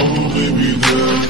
الأرض بداد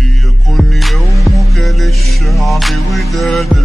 ليكن يومك للشعب ودادا.